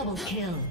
Double kill.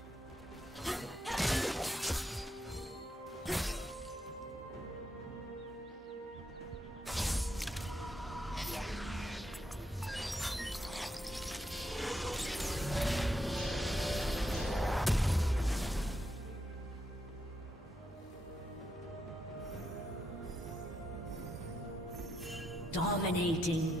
Dominating.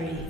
Legendary.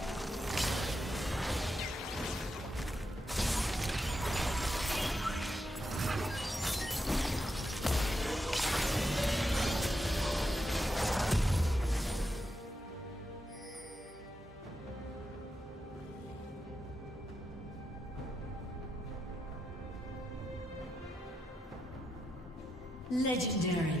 Legendary.